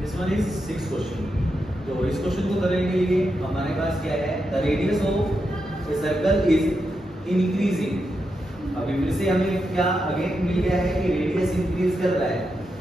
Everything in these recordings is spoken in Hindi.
This one is six question तो इस क्वेश्चन को करने के लिए हमारे पास क्या है? The radius of a circle is increasing अभी फिर से हमें क्या अगेन मिल गया है कि रेडियस इंक्रीज कर रहा है?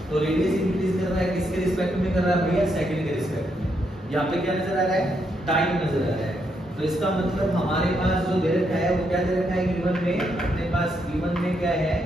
तो रेडियस इंक्रीज कर रहा है किसके रिस्पेक्ट में कर रहा है भैया? सेकंड के रिस्पेक्ट में। यहाँ पे क्या नज़र आ रहा है? टाइम नज़र आ रहा है। तो इसका मतलब हमारे पास जो दे रखा है, वो क्या दे रखा है? गिवन में। अपने पास गिवन में क्या है?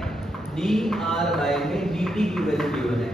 डी आर बाय में डी टी की वैल्यू गिवन है।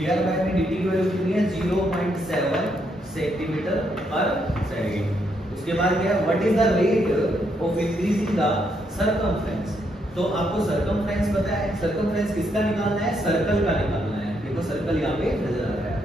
डी बाय में डी की वैल्यू कितनी है ज़ीरो पॉइंट सेवन सेंटीमीटर पर सेकेंड उसके बाद क्या है? What is the rate of increasing the circumference तो आपको सरकमफ्रेंस पता है सरकमफ्रेंस किसका निकालना है? सर्कल का निकालना है। देखो सर्कल यहाँ पे नज़र आ रहा है।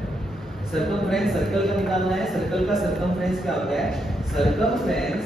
सरकमफ्रेंस सर्कल का निकालना है। सर्कल का सरकमफ्रेंस क्या होता है? Circumference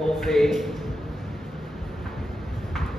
of a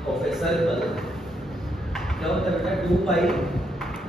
of a circle क्या होता है बेटा? 2 पाई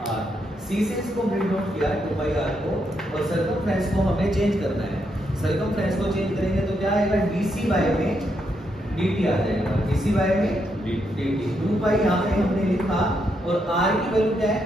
आर। सी से इसको प्रिंट आउट किया है टू पाई आर को और सरकमफ्रेंस को हमें चेंज करना है। सरकमफ्रेंस को चेंज करेंगे तो क्या आएगा? डीसी बाय में dt आ जाएगा। डीसी बाय में dt 2 पाई यहाँ पे हमने लिखा और r की वैल्यू क्या है?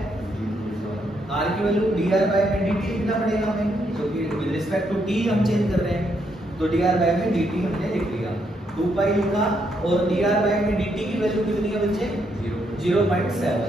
r की वैल्यू dr बाय में dt लिखना पड़ेगा हमें क्योंकि विद रिस्पेक्ट टू t हम चेंज कर रहे हैं। तो dr बाय में dt हमने लिख लिया। 2 पाई लिखा और dr बाय में dt की वैल्यू कितनी है बच्चे? 0.7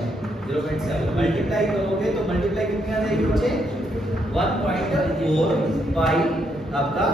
0.7 मल्टीप्लाई करोगे तो मल्टीप्लाई कितनी आ जाएगी बच्चे? 1.4 पाई आपका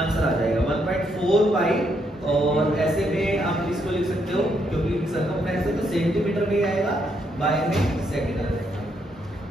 आंसर आ जाएगा। 1.4 पाई और ऐसे में आप इसको लिख सकते हो, क्योंकि सरकमफ्रेंस है तो सेंटीमीटर में ही आएगा बाय में सेकंड आ जाएगा।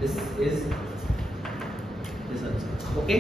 This is this answer okay